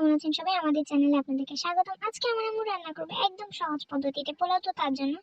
কেমন আছেন সবাই? আমাদের চ্যানেলে আপনাদেরকে স্বাগতম। আজকে আমার আম্মু রান্না করবে একদম সহজ পদ্ধতিতে, পোলাও তো তার জন্য।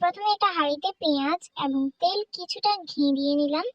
প্রথমে একটা হাঁড়িতে পেঁয়াজ এবং তেল কিছুটা ঘি দিয়ে নিলাম।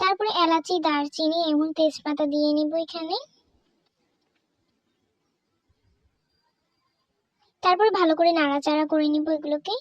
তারপরে এলাচি, দারচিনি এবং তেজপাতা দিয়ে নিব এখানে। তারপরে ভালো করে নাড়াচাড়া করে নিব এগুলোকে।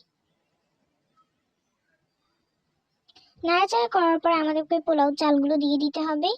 নাড়াচাড়া করার পর আমাদেরকে পোলাও চালগুলো দিয়ে দিতে হবে।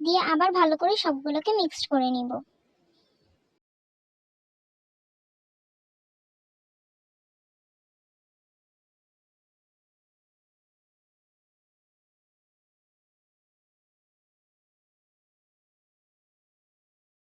দিয়ে আবার ভালো করে সবগুলোকে মিক্সড করে নিব।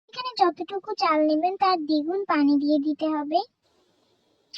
এখানে যতটুকু চাল নেবেন তার দ্বিগুণ পানি দিয়ে দিতে হবে।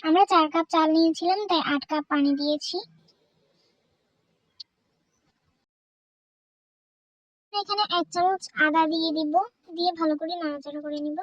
আমরা চার কাপ চাল নিয়েছিলাম, তাই আট কাপ পানি দিয়েছি। এখানে এক চামচ আদা দিয়ে দিব, দিয়ে ভালো করে নাড়াচাড়া করে নিব।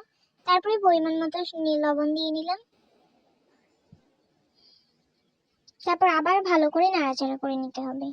তারপরে পরিমাণ মতো লবণ দিয়ে নিলাম তারপর আবার ভালো করে নাড়াচাড়া করে নিতে হবে।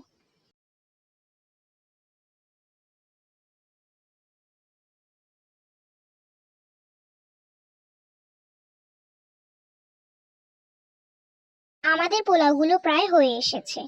আমাদের পোলাওগুলো প্রায় হয়ে এসেছে।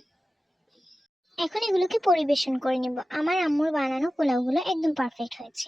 এখন এগুলোকে পরিবেশন করে নিব। আমার আম্মুর বানানো পোলাওগুলো একদম পারফেক্ট হয়েছে।